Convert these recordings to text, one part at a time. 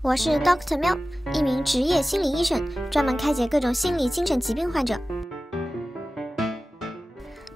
我是 Doctor 喵，一名职业心理医生，专门开解各种心理精神疾病患者。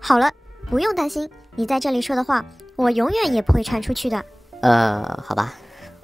好了，不用担心，你在这里说的话，我永远也不会传出去的。呃，好吧，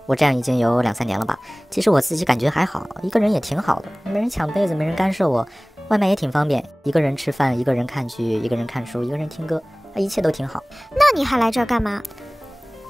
我这样已经有两三年了吧。其实我自己感觉还好，一个人也挺好的，没人抢被子，没人干涉我，外卖也挺方便，一个人吃饭，一个人看剧，一个人看书，一个人听歌，一切都挺好。那你还来这儿干嘛？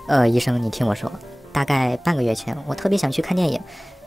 呃，医生，你听我说，大概半个月前，我特别想去看电影，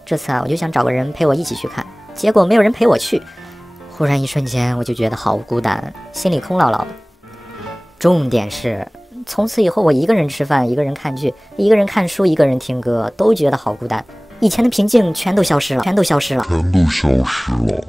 这次啊，我就想找个人陪我一起去看，结果没有人陪我去，忽然一瞬间，我就觉得好孤单，心里空落落的。重点是，从此以后我一个人吃饭，一个人看剧，一个人看书，一个人听歌，都觉得好孤单，以前的平静全都消失了，全都消失了，全都消失了。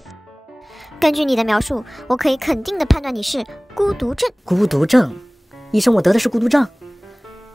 根据你的描述，我可以肯定的判断你是孤独症。孤独症，医生，我得的是孤独症。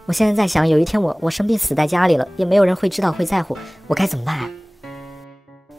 我现在在想，有一天我我生病死在家里了，也没有人会知道会在乎，我该怎么办啊？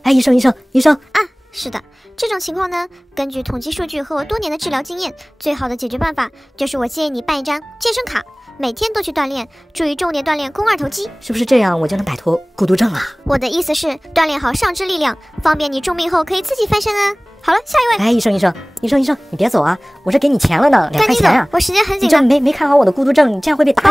哎，医生，医生，医生啊！是的，这种情况呢，根据统计数据和我多年的治疗经验，最好的解决办法就是我建议你办一张健身卡，每天都去锻炼，注意重点锻炼肱二头肌，是不是这样我就能摆脱孤独症啊？我的意思是，锻炼好上肢力量，方便你重病后可以自己翻身啊。好了，下一位。哎，医生，医生，医生，医生，你别走啊，我这给你钱了呢，两块钱啊。我时间很紧，你这没没看好我的孤独症，你这样会被打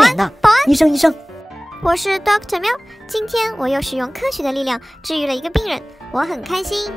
脸的。保安，医生，医生，我是 Doctor 喵，今天我又使用科学的力量治愈了一个病人，我很开心。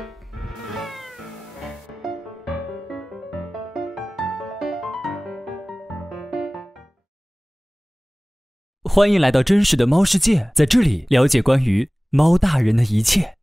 欢迎来到真实的猫世界，在这里了解关于猫大人的一切。